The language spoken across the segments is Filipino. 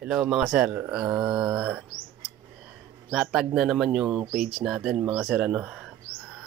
Hello mga sir. Ah, natag na naman yung page natin mga sir ano.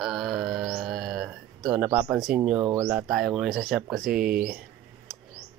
Ah, ito napapansin nyo wala tayo ngayon sa shop kasi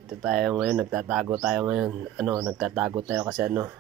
ito tayo ngayon nagtatago tayo ngayon. Ano, nagtatago tayo kasi ano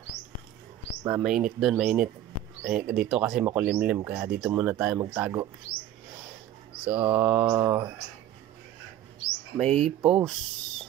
ma mainit doon, mainit. Eh, dito kasi makulimlim kaya dito muna tayo magtago. So may post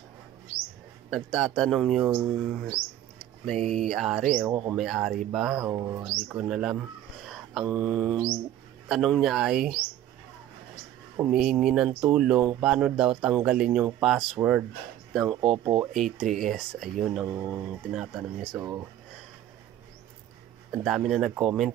nagtatanong yung may ari, ewan ko kung may ari ba o di ko na alam. Ang tanong niya ay humihingi ng tulong paano daw tanggalin yung password ng Oppo A3s. Ayun ang tinatanong niya. So, ang dami na nag-comment.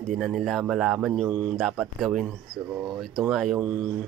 Hindi na nila malaman yung dapat gawin. So, ito nga yung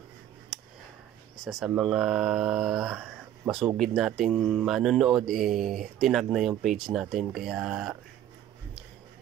isa sa mga masugid nating manonood eh tinag na yung page natin. Kaya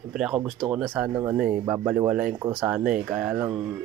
siyempre ako gusto ko na sanang ano eh babaliwalain ko sana eh. Kaya lang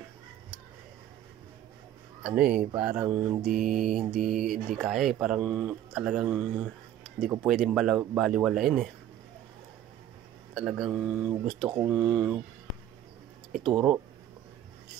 ano eh parang hindi hindi hindi kaya eh. Parang talagang hindi ko pwedeng baliwalain eh. Talagang gusto kong ituro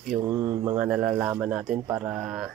yung mga nalalaman natin para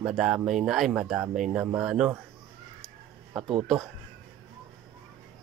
madamay na ay madamay na maano matuto.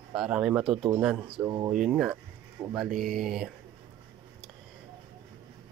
Para may matutunan. So yun nga. Bali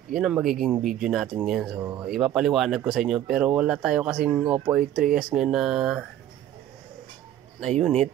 yun ang magiging video natin ngayon. So ipapaliwanag ko sa inyo. Pero wala tayo kasing Oppo A3s ngayon na na unit.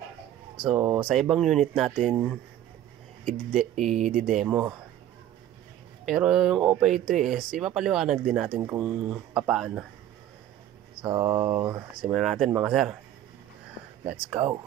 So sa ibang unit natin i-demo. Pero yung Oppo A3s ipapaliwanag din natin kung paano So, simulan natin mga sir. Let's go.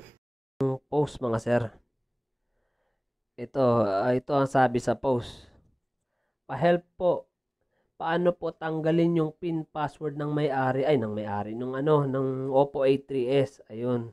post mga sir. Ito, uh, ito ang sabi sa post. Pa-help po. Paano po tanggalin yung pin password ng may-ari ay ng may-ari nung ano ng Oppo A3s. Ayun.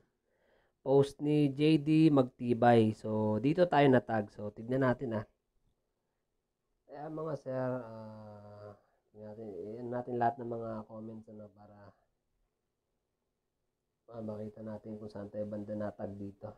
Post ni JD Magtibay. So, dito tayo na tag. So, tignan natin ah. Kaya mga sir, uh, natin, iyan natin lahat ng mga comments ano, para ah, makita natin kung saan tayo banda natag dito.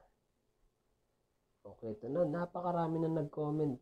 Okay, ito na. Napakarami na nag-comment.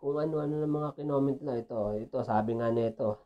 Kung ano-ano ng mga kinoment na ito. Ito, sabi nga nito.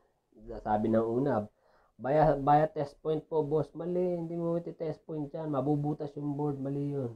Sabi ng una, Baya, baya test point po, boss. Mali, hindi mo iti test point yan. Mabubutas yung board. Mali yun.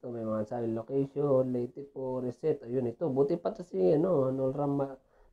Ito, may mga sabi, location, late po, reset. Ayun, ito. Buti pa to si, ano, null RAM,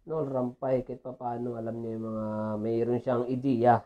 no, rampay kahit pa paano alam niya yung mga mayroon siyang ideya.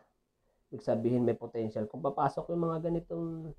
Ibig sabihin may potential. Kung papasok yung mga ganitong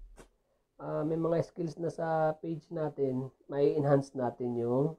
uh, may mga skills na sa page natin may enhance natin yung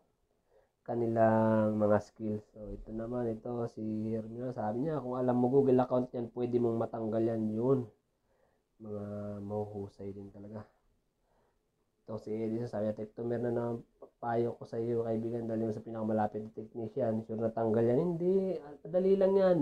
kanilang mga skills. So ito naman ito si Hermina sabi niya kung alam mo Google account yan pwede mong matanggal yan yun. Mga mahuhusay din talaga ito si Eddie sabi niya tektomer na ng payo ko sa iyo kaibigan dali mo sa pinakamalapit na technician. Sure natanggal yan hindi. Madali lang yan.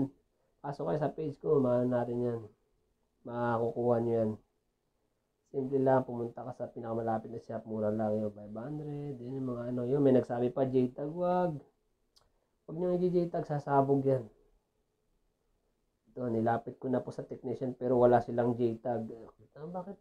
Pasok kayo sa page ko mahal natin yan. Makukuha nyo yan. Simple lang pumunta ka sa pinakamalapit na shop mura lang yung 500 yun yung mga ano. Yun may nagsabi pa JTAG wag. Wag nyo i-JTAG sasabog yan. Ito nilapit ko na po sa technician pero wala silang JTAG. Ah, bakit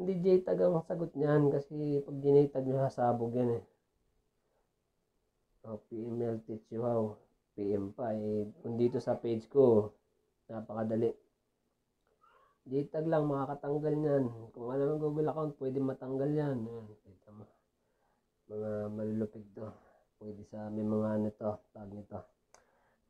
hindi JTAG ang sagot niyan kasi pag JTAG nyo hasabog yan eh. O, PML teach you how. PM pa eh. Kung dito sa page ko, napakadali. JTAG lang makakatanggal niyan. Kung alam ang Google account, pwede matanggal yan. Ayan. Mga malulupig to. Pwede sa may mga nito, tag nito.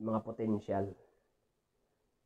Mga potential.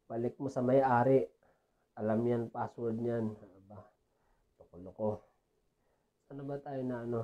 Balik mo sa may-ari. Alam yan, password niyan loko-loko. Ano ba tayo na ano?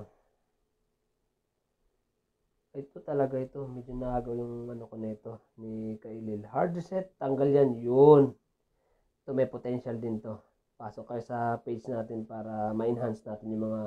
Ito talaga ito. Medyo nagaw yung ano ko nito ni Kailil. Hard reset. Tanggal yan. Yun. Ito may potential din to. Pasok kayo sa page natin para ma-enhance natin yung mga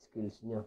skills nyo.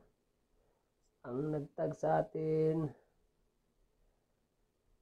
Ang nagtag sa atin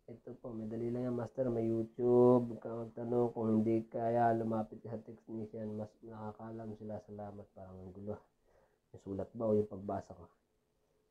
ito po, may dali lang yan, master. May YouTube. Kung magtanong kung hindi kaya lumapit sa technician, mas nakakalam sila. Salamat. Parang ang gulo. May sulat ba o yung pagbasa ko?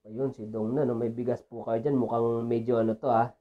Ayun, si Dong na. No? May bigas po kayo dyan. Mukhang medyo ano to ha.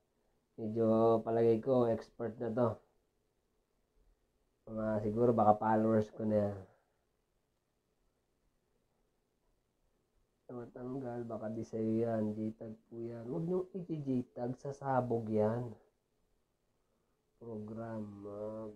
Medyo palagay ko, expert na to. Mga siguro baka followers ko na yan. Matanggal, baka di sa'yo yan. J-tag po yan. Huwag niyong i-J-tag, sasabog yan. Program. Uh,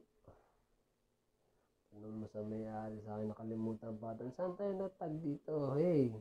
ano mo sa may-ari sa akin nakalimutan pa. Saan tayo natag dito? Hey!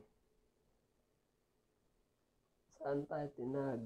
Saan tayo tinag?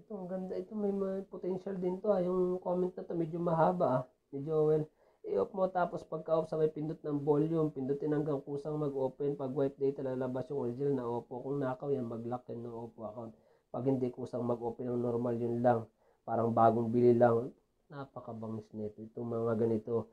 Ito, ang ganda. Ito, may, may potential din to. Ah. Yung comment na to, medyo mahaba ah. Ni Joel. I-off mo tapos pagka-off sa may pindot ng volume, pindutin hanggang kusang mag-open. Pag white data, lalabas yung original na Oppo. Kung nakaw yan, mag-lock yan ng Oppo account. Pag hindi kusang mag-open ng normal, yun lang. Parang bagong bili lang. Napakabangis nito. Itong mga ganito.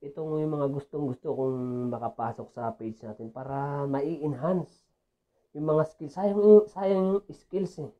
Itong yung mga gustong gusto kong makapasok sa page natin para mai-enhance yung mga skills. Sayang, sayang yung skills eh.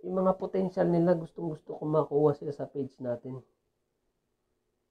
Yung mga potential nila gustong gusto kong makuha sila sa page natin.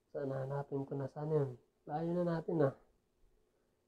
Saan hanapin ko na sana yun? Layo na natin ah.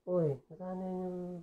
Uy, nasaan yung...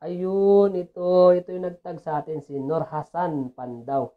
Ayun, ito. Ito yung nagtag sa atin si Nor Hasan Pandaw.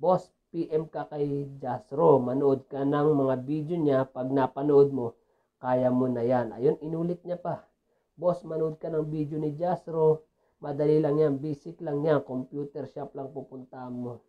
Boss, PM ka kay Jasro. Manood ka ng mga video niya. Pag napanood mo, kaya mo na yan. Ayun, inulit niya pa. Boss, manood ka ng video ni Jasro. Madali lang yan. Basic lang yan. Computer shop lang pupunta mo.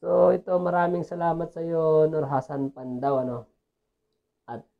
So, ito, maraming salamat sa iyo, Nur Hasan Pandaw. Ano?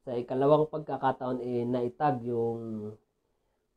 Sa ikalawang pagkakataon eh naitag yung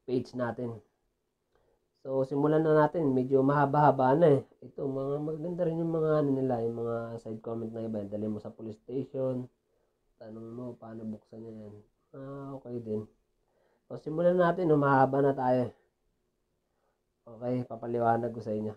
page natin. So simulan na natin, medyo mahaba-haba na eh. Ito mga maganda rin yung mga ano nila, yung mga side comment na iba, dali mo sa police station. Tanong mo paano buksan niya yan. Ah, okay din. So simulan natin, no, mahaba na tayo. Okay, papaliwanag ko sa inyo.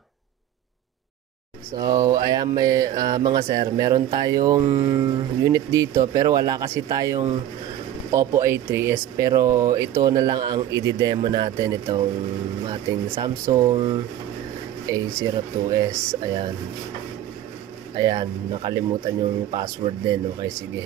So, ayan may uh, mga sir, meron tayong unit dito pero wala kasi tayong Oppo A3s pero ito na lang ang i-demo natin itong ating Samsung A02s. Ayan. Ayan, nakalimutan yung password din. Okay, sige.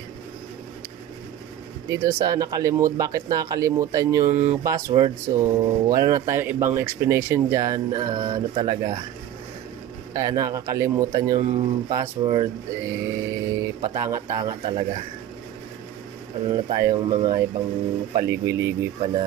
Dito sa nakalimut, bakit nakalimutan yung password? So, wala na tayong ibang explanation dyan. Uh, ano talaga kaya nakakalimutan yung password eh patanga-tanga talaga. Ano na tayong mga ibang paligoy-ligoy pa na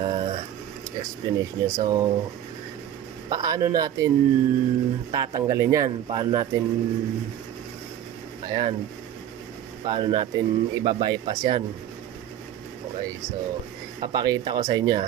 explanation niya so paano natin tatanggalin yan? Paano natin ayan paano natin iba-bypass yan? Okay so papakita ko sa inyo.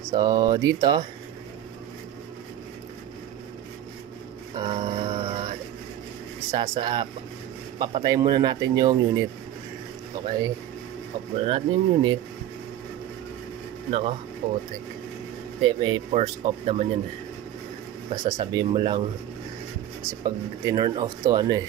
So dito uh, isa sa uh, papatayin muna natin yung unit. Okay? Off muna natin yung unit. Nako putek hindi may force off naman yan basta sabihin mo lang kasi pag tinurn off to ano eh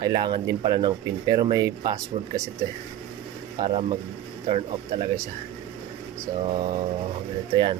kailangan din pala ng pin. Pero may password kasi to eh para mag turn off talaga siya. So ganito yan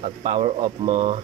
pag power off mo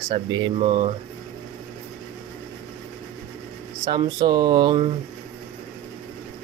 sabihin mo Samsung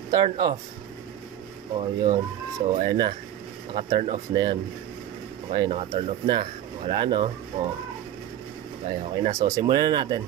turn off. O yun. So ayan na. Naka turn off na yan. Okay naka turn off na. Wala no? O okay okay na. So simulan na natin.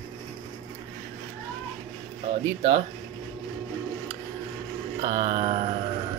O dito. Ah uh,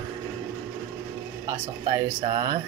pasok tayo sa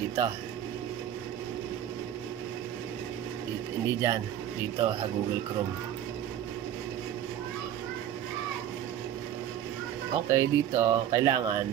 dito hindi dyan. Dito sa Google Chrome. Okay dito kailangan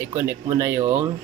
i-connect mo na yung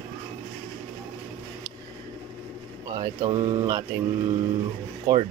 uh, itong ating cord.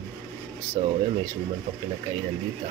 So yun may suman pa pinagkainan dito.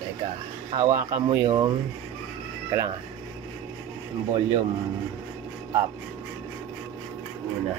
Teka hawakan mo yung kailangan volume up. Muna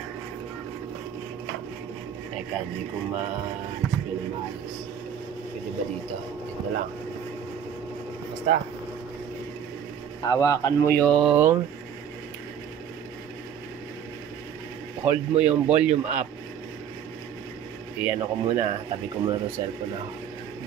teka hindi ko ma-explain maayos. Pwede ba dito? Dito lang. Basta. Hawakan mo yung hold mo yung volume up. Iyan ako muna. Tabi ko muna itong cellphone ako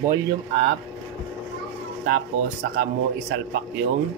volume up. Tapos saka mo isalpak yung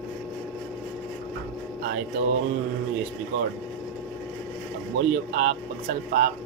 uh, itong USB cord pag volume up, pagsalpak.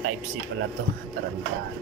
Type C pala to. Taranta.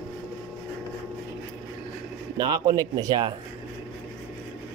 Nakakonect na siya.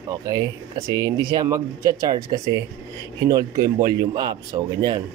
Okay? Kasi hindi siya mag-charge kasi hinold ko yung volume up. So, ganyan.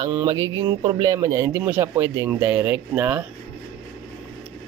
Ang magiging problema niya, hindi mo siya pwedeng direct na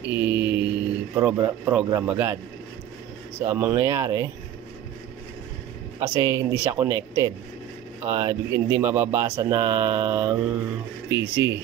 i-program agad. So, ang mangyayari, kasi hindi siya connected, uh, hindi mababasa ng PC.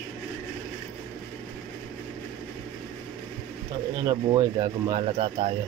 Tangina na buhay, gagumalata tayo.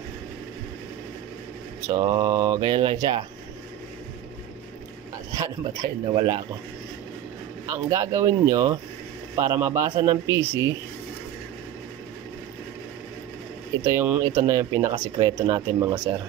So, ganyan lang siya. Sana ba tayo nawala ako? Ang gagawin nyo, para mabasa ng PC, ito yung ito na yung pinakasikreto natin mga sir.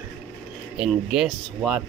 And guess what?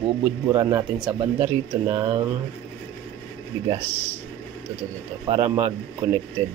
Bubudburan natin sa banda rito ng bigas. Ito, ito, ito, para mag connected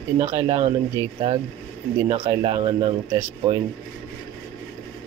hindi na kailangan ng JTAG hindi na kailangan ng test point.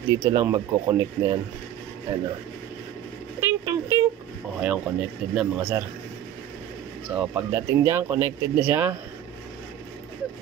Dito lang magko-connect na yan. Ano ting ting ting. Okay ang connected na mga sir So, pagdating dyan, connected na siya.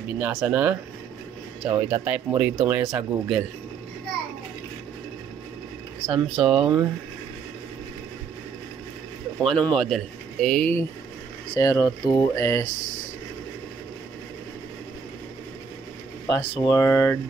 Binasa na. So, itatype mo rito ngayon sa Google. Samsung. Kung anong model? A02S password.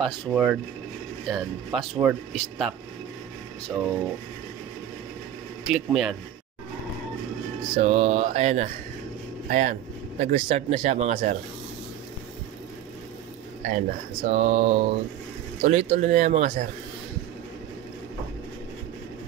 Password. And password stop So, click mo yan. So, ayan na. Ayan. Nag-restart na siya mga sir. Ayan na. So, tuloy-tuloy na yan mga sir.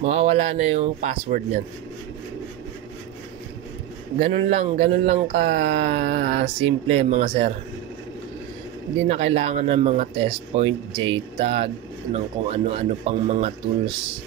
Mawawala na yung password niyan. Ganun lang, ganun lang ka simple mga sir. Hindi na kailangan ng mga test point, JTAG, ng kung ano-ano pang mga tools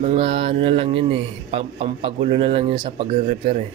mga ano na lang yun eh pampagulo na lang yun sa pagre-repair eh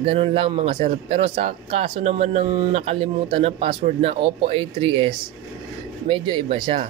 ganun lang mga sir pero sa kaso naman ng nakalimutan na password na Oppo A3s medyo iba siya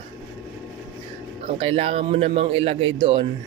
ang kailangan mo namang ilagay doon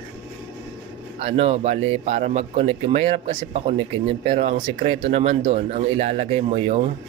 ano, bali para mag-connect. Mahirap kasi pa-connectin yun. Pero ang sikreto naman doon, ang ilalagay mo yung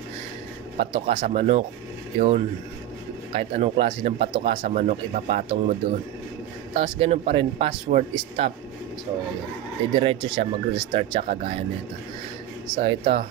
patoka sa manok. Yun kahit anong klase ng patoka sa manok ipapatong mo doon. Tapos ganun pa rin password stop so didiretso siya mag restart siya kagaya nito. So ito.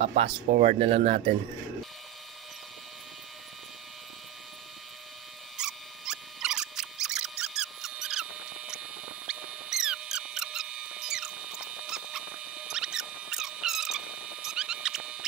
Pa-pass forward na lang natin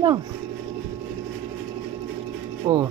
lang Oh.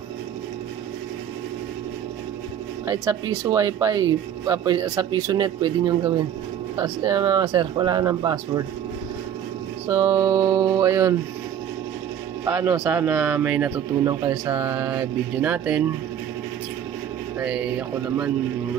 Kahit sa piso wifi, sa piso net, pwede nyo gawin. Tapos eh, mga sir, wala nang password. So, ayun. Paano sana may natutunan kayo sa video natin. Ay ako naman,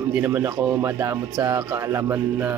hindi naman ako madamot sa kaalaman na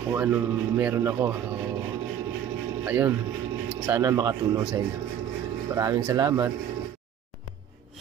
kung anong meron ako. So, ayun. Sana makatulong sa inyo. Maraming salamat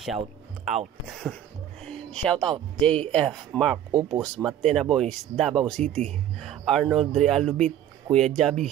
shout out. shout out JF, Mark Opus, Matena Boys, Davao City, Arnold Realubit, Kuya Jabi,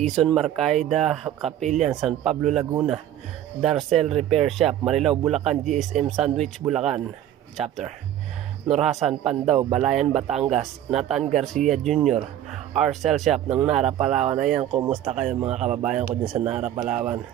Ison Marcaida, Kapilian, San Pablo Laguna, Darcel Repair Shop, Marilao Bulacan, GSM Sandwich Bulacan, chapter. Nurhasan Pandaw, Balayan, Batangas, Nathan Garcia Jr., Arcel Shop ng Nara, Palawan. Ayan, kumusta kayo mga kababayan ko dyan sa Nara, Palawan?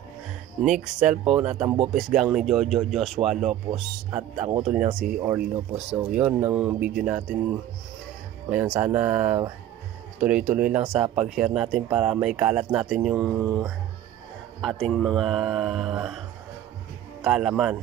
Nick's cellphone at ang bupis gang ni Jojo Joshua Lopos at ang utol niya si Orly Lopos so yun ng video natin ngayon sana tuloy-tuloy lang sa pag-share natin para maikalat natin yung ating mga kalaman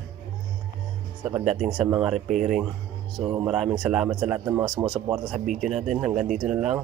sa pagdating sa mga repairing so maraming salamat sa lahat ng mga sumusuporta sa video natin. Hanggang dito na lang.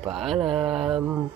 Paalam